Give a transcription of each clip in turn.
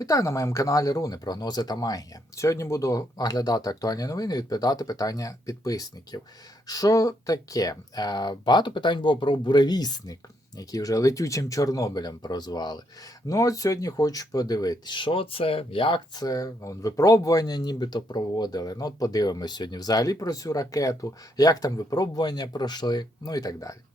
Вітаю на моєму каналі Руни, прогнози та магія. Сьогодні буду оглядати актуальні новини і відповідати питання підписників. Що таке? Е, Багато питань було про буревісник, який вже летючим Чорнобилем прозвали. Ну от сьогодні хочу подивитися, що це, як це, випробування нібито проводили. Ну от подивимось сьогодні взагалі про цю ракету, як там випробування пройшли, ну і так далі.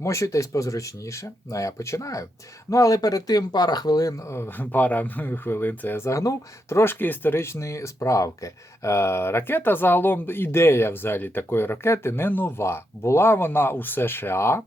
Мощуйтесь позручніше, ну я починаю. Ну, але перед тим пара хвилин, пара хвилин це я загнув, трошки історичної справки. Е, ракета загалом, ідея взагалі такої ракети не нова. Була вона у США.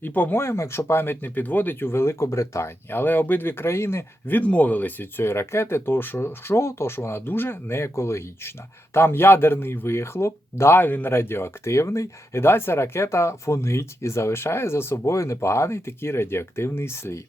І, по-моєму, якщо пам'ять не підводить, у Великобританії. Але обидві країни відмовились від цієї ракети, тому що, що? Що вона дуже неекологічна. Там ядерний вихлоп, да, він радіоактивний, і да, ця ракета фонить і залишає за собою непоганий такий радіоактивний слід.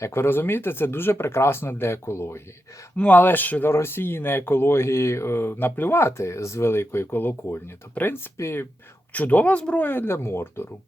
Як ви розумієте, це дуже прекрасно для екології. Ну, але ж до Росії на екології е, наплювати з великої колокольні, то, в принципі, чудова зброя для Мордору.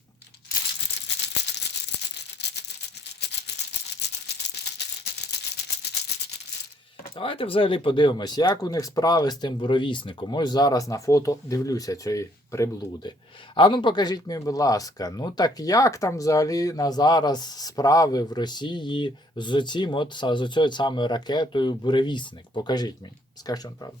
Давайте взагалі подивимось, як у них справи з тим буровісником. Ось зараз на фото дивлюся цієї приблуди. А ну покажіть мені, будь ласка, ну так як там взагалі на зараз справи в Росії з оцім от з оцією самою ракетою буревісник? Покажіть мені. Скажіть вам правду.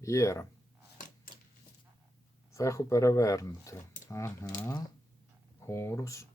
Єра. Феху перевернути. Ага. Хорус.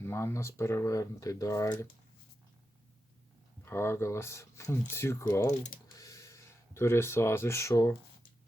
Маннас перевернутий далі. Хагалас. Цікаво. Торісас, що?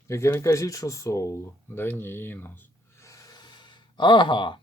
Як не кажіть, що соулу. Да ні. Ага.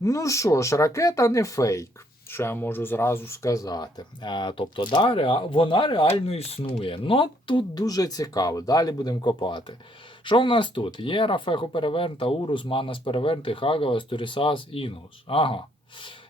Ну що ж, ракета не фейк, що я можу зразу сказати. Е, тобто, да, вона реально існує. Ну тут дуже цікаво. Далі будемо копати. Що в нас тут? Єра, Фехо перевернута, Урус, Манас перевернутий, Хагавас, Турісас, Інус. Ага.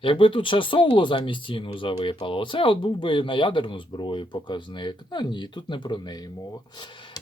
Якби тут ще соло замість Інуса випало, це от був би на ядерну зброю показник. Ну ні, тут не про неї мова.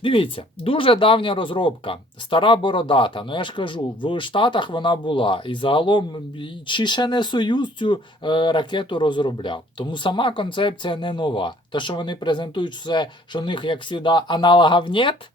Дивіться, дуже давня розробка, стара бородата. Ну я ж кажу, в Штатах вона була. І загалом, чи ще не Союз цю е, ракету розробляв. Тому сама концепція не нова. Те, що вони презентують все, що в них, як завжди, аналогів нет,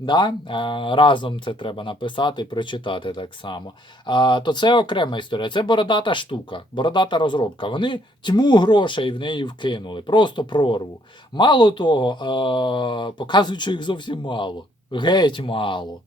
да? е, разом це треба написати і прочитати так само. А, то це окрема історія. Це бородата штука, бородата розробка. Вони тьму грошей в неї вкинули, просто прорву. Мало того, а, показують, що їх зовсім мало. Геть мало.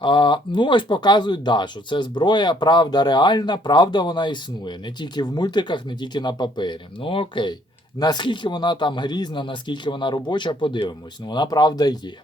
А, ну, ось показують, да, що це зброя, правда реальна, правда вона існує. Не тільки в мультиках, не тільки на папері. Ну окей. Наскільки вона там грізна, наскільки вона робоча, подивимось. Ну, вона правда є.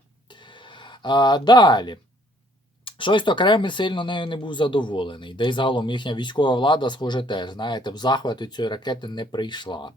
А, далі. Щось то Кремль сильно нею не був задоволений. Де й загалом їхня військова влада, схоже, теж, знаєте, в захвати цієї ракети не прийшла.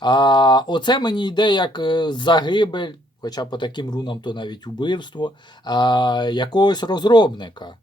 А, оце мені йде як е, загибель, хоча по таким рунам то навіть убивство, а, якогось розробника,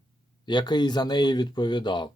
який за неї відповідав.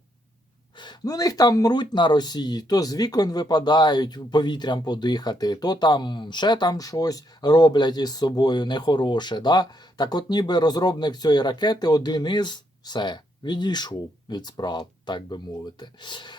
Ну, у них там мруть на Росії, то з вікон випадають повітрям подихати, то там ще там щось роблять із собою нехороше. Да? Так от ніби розробник цієї ракети один із все, відійшов від справ, так би мовити.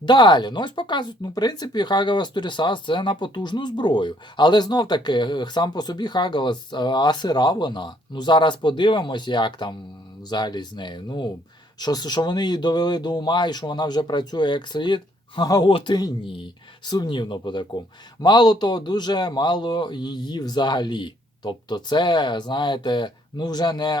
Далі, ну ось показують, ну, в принципі, Хагалас Турісас це на потужну зброю. Але знов таки, сам по собі Хагалас, е, а сира вона. Ну зараз подивимось, як там взагалі з нею. Ну, що, що вони її довели до ума і що вона вже працює як слід. А от і ні. Сумнівно по такому. Мало того, дуже мало її взагалі. Тобто, це, знаєте, ну вже не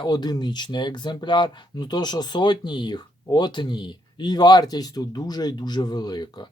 одиничний екземпляр, ну то, що сотні їх, от ні. І вартість тут дуже і дуже велика.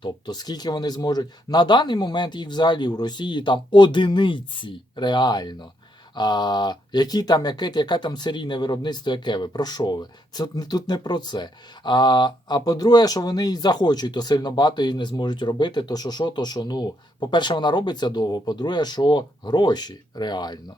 Тобто, скільки вони зможуть. На даний момент їх взагалі в Росії там одиниці реально. А, які там, яке, яке там серійне виробництво, яке ви? Про що ви? Це тут не про це. А, а по-друге, що вони і захочуть, то сильно багато і не зможуть робити, то що, що, то що, ну, по-перше, вона робиться довго, по-друге, що гроші реально.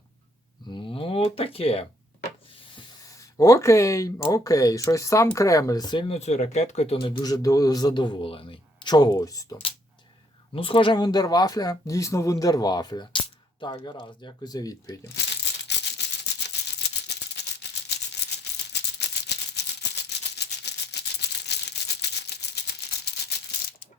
Ну, таке. Окей, окей. Щось сам Кремль сильно цією ракеткою то не дуже задоволений. Чогось то. Ну, схоже, вундервафля, дійсно вундервафля. Так, гаразд, дякую за відповіді.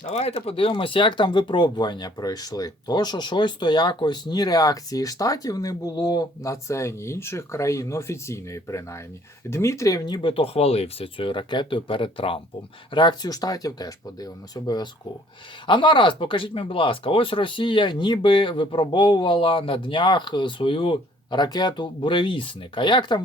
Давайте подивимося, як там випробування пройшли. То, що щось то якось ні реакції штатів не було на це, ні інших країн, ну, офіційної принаймні. Дмитрієв нібито хвалився цією ракетою перед Трампом. Реакцію штатів теж подивимось, обов'язково. А нараз, покажіть мені, будь ласка, ось Росія ніби випробовувала на днях свою ракету Буревісник. А як там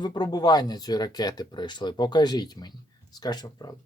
випробування цієї ракети пройшли? Покажіть мені. Скажіть правду.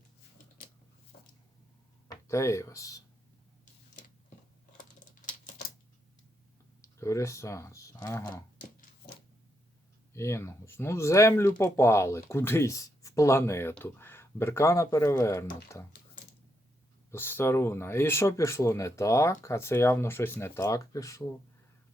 Тейвас. Турісас. Ага. Інгус. Ну, в землю попали. Кудись. В планету. Беркана перевернута. Старуна. І що пішло не так? А це явно щось не так пішло.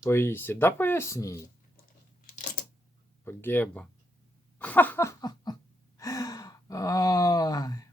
Поїсі. Да поясніть. Погеба. Ай.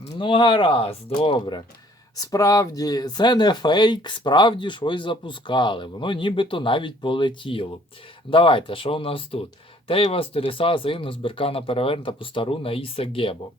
Ну, гаразд, добре. Справді, це не фейк, справді щось запускали. Воно нібито навіть полетіло. Давайте, що у нас тут? Тейва, Сторіса, Зинус, Беркана перевернута, Пустаруна, Іса Гебо.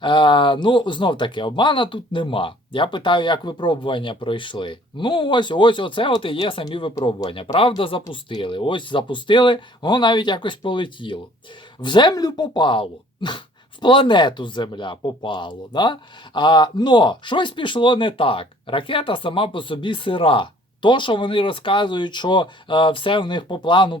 Е, ну, знов таки, обмана тут нема. Я питаю, як випробування пройшли. Ну, ось, ось, оце от і є самі випробування. Правда, запустили. Ось запустили, воно навіть якось полетіло. В землю попало. В планету Земля попало. Да? А, но щось пішло не так. Ракета сама по собі сира. То, що вони розказують, що е, все в них по плану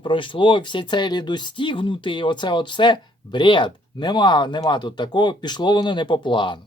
пройшло, всі цілі достігнуті, і оце от все бред. Нема, нема тут такого, пішло воно не по плану.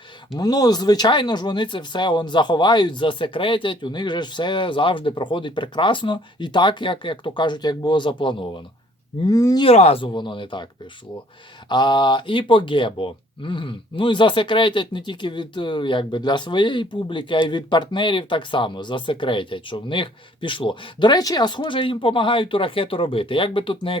Ну, звичайно ж, вони це все он, заховають, засекретять, у них же ж все завжди проходить прекрасно і так, як, як то кажуть, як було заплановано. Ні разу воно не так пішло. А, І по Гебо. Угу. Ну і засекретять не тільки від е, якби, для своєї публіки, а й від партнерів так само засекретять, що в них пішло. До речі, а схоже, їм допомагають ту ракету робити. Якби тут не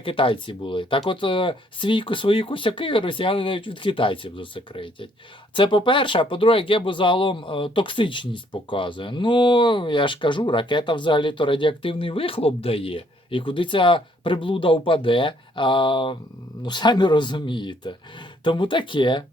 китайці були. Так от е, свій, свої косяки росіяни навіть від китайців засекретять. Це по-перше, а по-друге, Гебо загалом е, токсичність показує. Ну, я ж кажу, ракета взагалі-то радіоактивний вихлоп дає. І куди ця приблуда впаде, а, ну самі розумієте. Тому таке.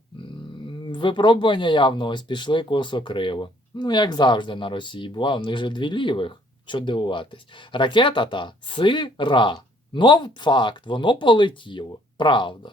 Випробування явно ось пішли косо криво. Ну, як завжди на Росії бува, у них же дві лівих. Що дивуватись. Ракета та сира. Но факт, воно полетіло. Правда.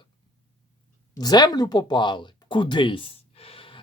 В землю попали кудись.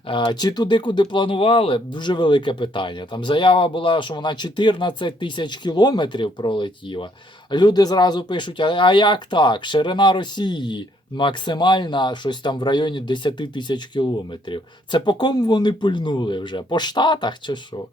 Е, Чи туди, куди планували, дуже велике питання. Там заява була, що вона 14 тисяч кілометрів пролетіла. Люди зразу пишуть: а, як так? Ширина Росії максимальна щось там в районі 10 тисяч кілометрів. Це по кому вони пульнули вже? По Штатах чи що?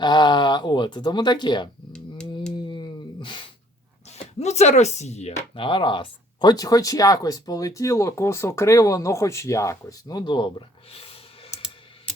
Е, от, тому таке. Ну, це Росія. Гаразд. Хоч, хоч якось полетіло, косо криво, ну хоч якось. Ну добре.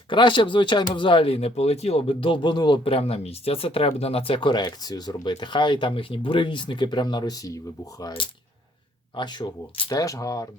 Краще б, звичайно, взагалі не полетіло, би долбануло прямо на місці. А це треба на це корекцію зробити. Хай там їхні буревісники прямо на Росії вибухають. А чого? Теж гарно.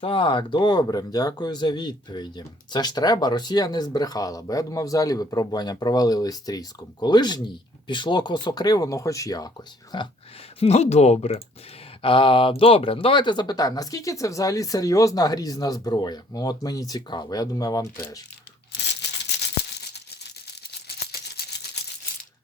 Так, добре, дякую за відповіді. Це ж треба, Росія не збрехала, бо я думав, взагалі випробування провалились тріском. Коли ж ні? Пішло косокриво, ну хоч якось. Ха. Ну, добре. А, добре, ну давайте запитаємо, наскільки це взагалі серйозна грізна зброя? Ну, от мені цікаво, я думаю, вам теж.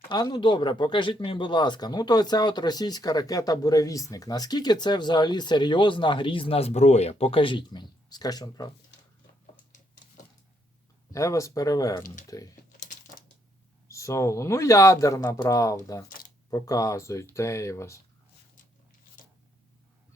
А ну добре, покажіть мені, будь ласка. Ну, то ця от російська ракета Буревісник. Наскільки це взагалі серйозна грізна зброя? Покажіть мені. Скажіть вам правду. Евес перевернутий. Соло. Ну, ядерна правда. Показують. Тейвас.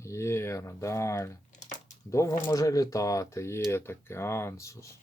Єра, далі. Довго може літати. Є таке. Ансус.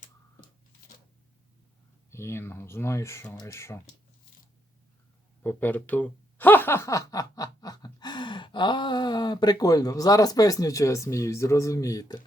Інгус. Ну і що, і що? Поперту. Ха-ха-ха-ха. А, прикольно. Зараз поясню, що я сміюсь, зрозумієте.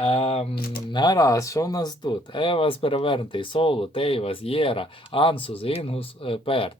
Ем, гаразд, що в нас тут? Евас перевернутий, Соло, Тейвас, Єра, Ансус, Інгус, е, Перт.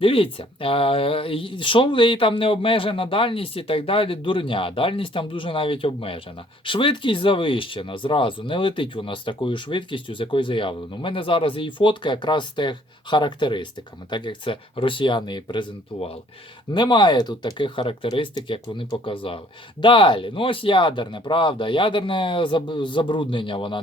Дивіться, е, в неї там не обмежена дальність і так далі, дурня. Дальність там дуже навіть обмежена. Швидкість завищена зразу. Не летить вона з такою швидкістю, з якою заявлено. У мене зараз її фотка якраз з тих характеристиками, так як це росіяни її презентували. Немає тут таких характеристик, як вони показали. Далі, ну ось ядерне, правда. Ядерне забруднення вона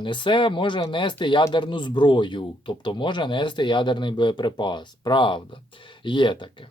несе, може нести ядерну зброю, тобто може нести ядерний боєприпас. Правда, є таке.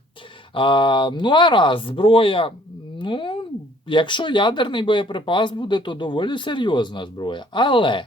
А, ну, а раз, зброя. Ну, якщо ядерний боєприпас буде, то доволі серйозна зброя. Але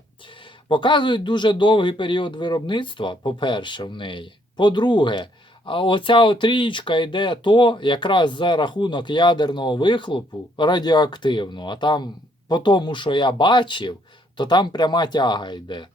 показують дуже довгий період виробництва, по-перше, в неї. По-друге, оця отрічка йде то якраз за рахунок ядерного вихлопу радіоактивного, а там, по тому, що я бачив, то там пряма тяга йде.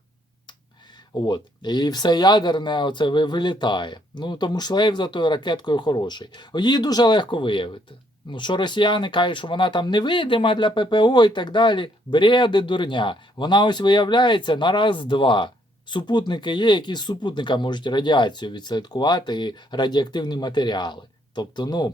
От. І все ядерне оце вилітає. Ну, тому шлейф за тою ракеткою хороший. Її дуже легко виявити. Ну, що росіяни кажуть, що вона там невидима для ППО і так далі. Бреди дурня. Вона ось виявляється на раз-два. Супутники є, які з супутника можуть радіацію відслідкувати і радіоактивні матеріали. Тобто, ну.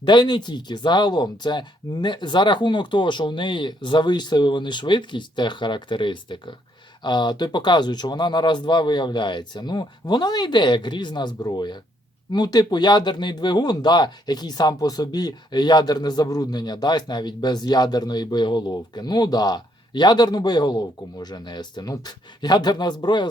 Да й не тільки. Загалом, це не за рахунок того, що в неї зависили вони швидкість в тих характеристиках, а, то й що вона на раз-два виявляється. Ну, воно не йде як різна зброя. Ну, типу, ядерний двигун, да, який сам по собі ядерне забруднення дасть навіть без ядерної боєголовки. Ну да. Ядерну боєголовку може нести. Ну, ядерна зброя,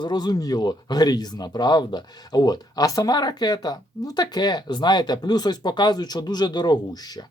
зрозуміло, грізна, правда? От. А сама ракета, ну таке, знаєте, плюс ось показують, що дуже дорогуща.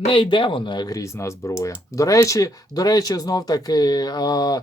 Не йде воно як грізна зброя. До речі, до речі, знов таки. Е,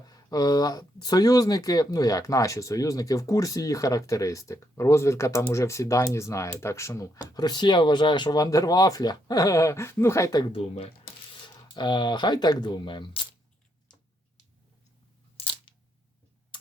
Союзники, ну як наші союзники, в курсі її характеристик. Розвідка там уже всі дані знає. Так що ну, Росія вважає, що Вандервафля. Ну, хай так думає. Хай так думає.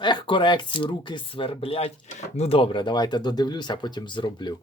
Ех, корекцію, руки сверблять. Ну добре, давайте додивлюся, а потім зроблю.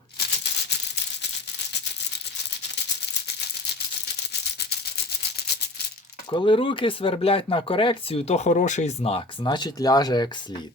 Коли руки сверблять на корекцію, то хороший знак, значить ляже як слід.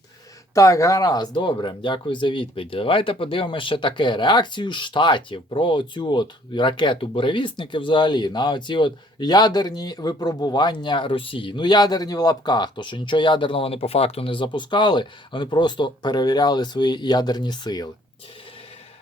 Так, гаразд, добре, дякую за відповідь. Давайте подивимося ще таке реакцію штатів про цю от ракету буревісники взагалі на оці от ядерні випробування Росії. Ну, ядерні в лапках, то що нічого ядерного вони по факту не запускали, вони просто перевіряли свої ядерні сили.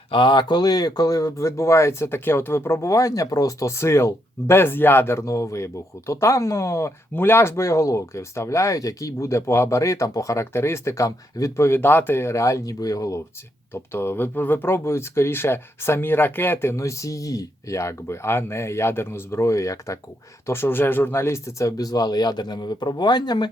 А коли, коли відбувається таке от випробування просто сил без ядерного вибуху, то там о, муляж боєголовки вставляють, який буде по габаритам, по характеристикам відповідати реальній боєголовці. Тобто випробують скоріше самі ракети, носії, якби, а не ядерну зброю як таку. То, що вже журналісти це обізвали ядерними випробуваннями,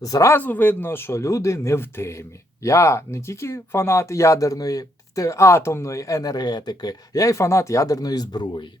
зразу видно, що люди не в темі. Я не тільки фанат ядерної атомної енергетики, я й фанат ядерної зброї.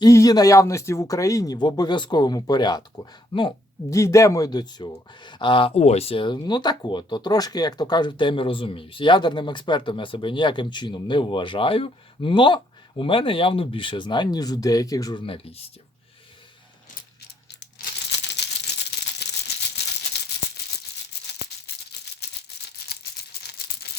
І її наявності в Україні в обов'язковому порядку. Ну, дійдемо й до цього. А, ось, е, ну так от, то трошки, як то кажуть, в темі розуміюсь. Ядерним експертом я себе ніяким чином не вважаю, але у мене явно більше знань, ніж у деяких журналістів.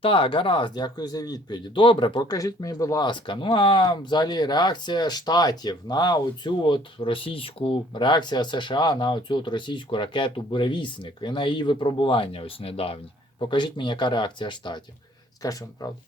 Так, гаразд, дякую за відповідь. Добре, покажіть мені, будь ласка. Ну а взагалі реакція штатів на оцю от російську реакція США на оцю от російську ракету Буревісник і на її випробування ось недавні. Покажіть мені, яка реакція штатів. Скажіть вам правду.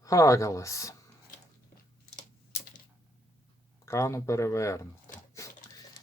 Хагалас. Кану перевернуто.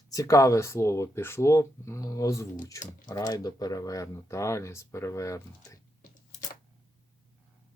Цікаве слово пішло, ну, озвучу. Райдо перевернути, Аліс перевернутий.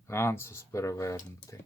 Ансус перевернутий.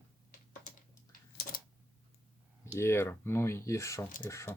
Єро. Ну і що, і що?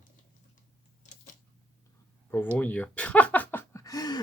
Повуньо.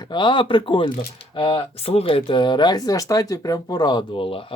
А, прикольно. Е, слухайте, реакція штатів прям порадувала.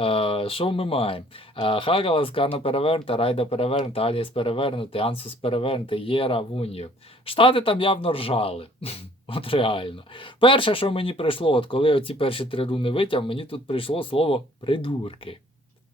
Е, що ми маємо? Е, Хагалас, Кана перевернута, Райда перевернута, Аліс перевернутий, Ансус перевернутий, Єра, Вуньо. Штати там явно ржали. От реально. Перше, що мені прийшло, от коли оці перші три руни витяг, мені тут прийшло слово придурки.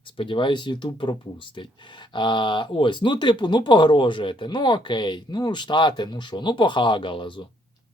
Сподіваюсь, Ютуб пропустить. А, ось, ну, типу, ну погрожуєте. Ну окей, ну штати, ну що, ну по Хагалазу.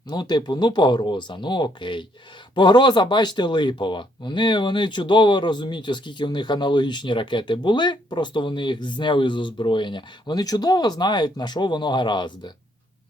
Ну, типу, ну погроза, ну окей. Погроза, бачите, липова. Вони, вони чудово розуміють, оскільки в них аналогічні ракети були, просто вони їх зняли з озброєння. Вони чудово знають, на що воно гаразде.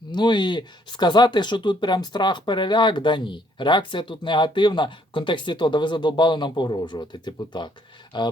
Ну і сказати, що тут прям страх переляк, да ні. Реакція тут негативна в контексті того, да ви задолбали нам погрожувати, типу так.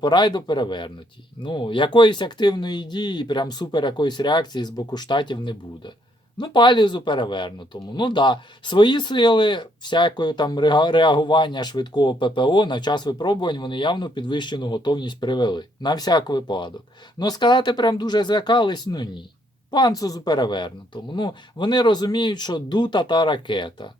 По райду перевернуті. Ну, якоїсь активної дії, прям супер якоїсь реакції з боку штатів не буде. Ну, палізу перевернутому. Ну да. Свої сили всякої там реагування швидкого ППО на час випробувань вони явно підвищену готовність привели. На всяк випадок. Ну, сказати, прям дуже злякались, ну ні. Панцузу перевернутому. Ну, вони розуміють, що дута та ракета.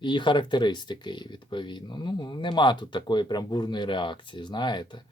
І характеристики відповідно. Ну, нема тут такої прям бурної реакції, знаєте.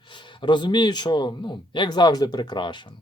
Розуміють, що, ну, як завжди, прикрашено.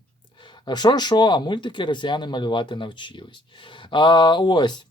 Що, що, а мультики росіяни малювати навчились. А, ось.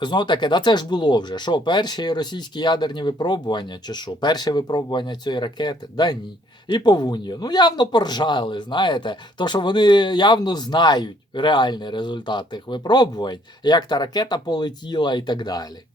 Знов таки, да це ж було вже. Що, перші російські ядерні випробування, чи що? Перше випробування цієї ракети? Да ні. І повуньо. Ну, явно поржали, знаєте. То, що вони явно знають реальний результат тих випробувань, як та ракета полетіла і так далі.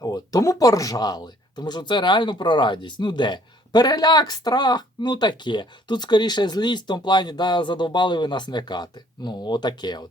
От. Тому поржали. Тому що це реально про радість. Ну де? Переляк, страх, ну таке. Тут скоріше злість в тому плані, да, задовбали ви нас лякати. Ну, отаке от.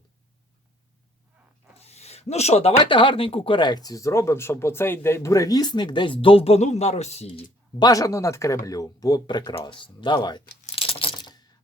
Ну що, давайте гарненьку корекцію зробимо, щоб оцей буревісник десь долбанув на Росії. Бажано над Кремлем. Було б прекрасно. Давайте.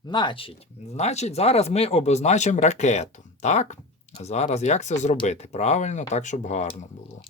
Значить, значить, зараз ми обозначимо ракету. Так? Зараз як це зробити? Правильно, так, щоб гарно було.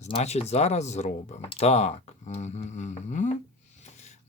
Значить, зараз зробимо. Так. Угу, угу.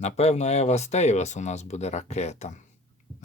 Напевно, Евас Тейвас у нас буде ракета.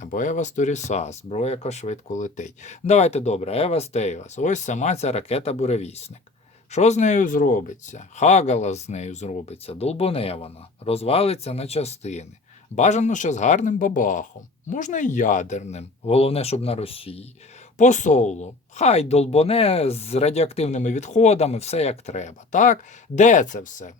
Або Евас Туріса, зброя, яка швидко летить. Давайте добре, Евас Тейвас. Ось сама ця ракета буревісник. Що з нею зробиться? Хагала з нею зробиться, долбоне вона, розвалиться на частини. Бажано ще з гарним бабахом. Можна і ядерним, головне, щоб на Росії. По солу. Хай долбоне з радіоактивними відходами, все як треба. Так? Де це все?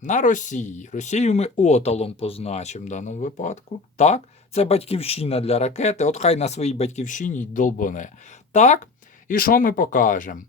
На Росії. Росію ми оталом позначимо в даному випадку. Так? Це батьківщина для ракети. От хай на своїй батьківщині й долбоне. Так? І що ми покажемо?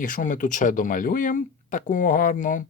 І що ми тут ще домалюємо такого гарного?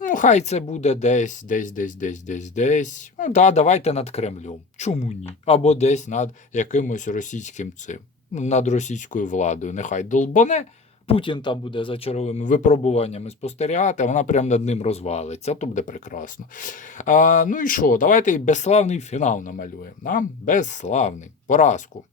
Ну, хай це буде десь, десь, десь, десь, десь, десь. Ну, да, давайте над Кремлем. Чому ні? Або десь над якимось російським цим, над російською владою. Нехай долбане. Путін там буде за черговими випробуваннями спостерігати, а вона прямо над ним розвалиться. То буде прекрасно. А, ну і що? Давайте безславний фінал намалюємо. Да? Безславний. Поразку.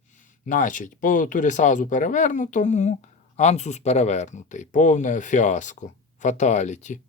Значить, по Турісазу перевернутому, Ансус перевернутий. Повне фіаско. Фаталіті.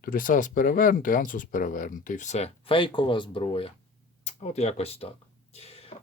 Турісаз перевернутий, Ансус перевернутий. Все. Фейкова зброя. От якось так.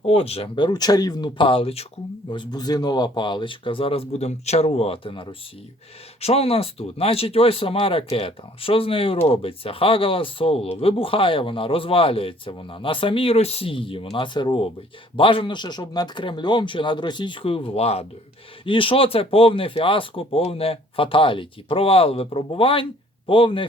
Отже, беру чарівну паличку, ось бузинова паличка. Зараз будемо чарувати на Росію. Що в нас тут? Значить, ось сама ракета. Що з нею робиться? Хагала Соло. Вибухає вона, розвалюється вона. На самій Росії вона це робить. Бажано ще, щоб над Кремлем чи над російською владою. І що це повне фіаско, повне фаталіті? Провал випробувань, повне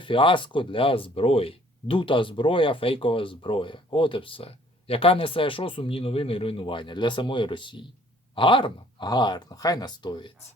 фіаско для зброї. Дута зброя, фейкова зброя. От і все. Яка несе що сумні новини і руйнування для самої Росії. Гарно? Гарно, хай настоїться.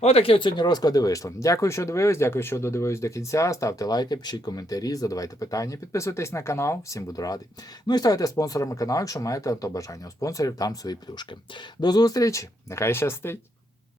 Отакі от сьогодні розклади вийшли. Дякую, що дивились, дякую, що додивились до кінця. Ставте лайки, пишіть коментарі, задавайте питання, підписуйтесь на канал, всім буду радий. Ну і ставайте спонсорами каналу, якщо маєте то бажання у спонсорів, там свої плюшки. До зустрічі! Нехай щастить!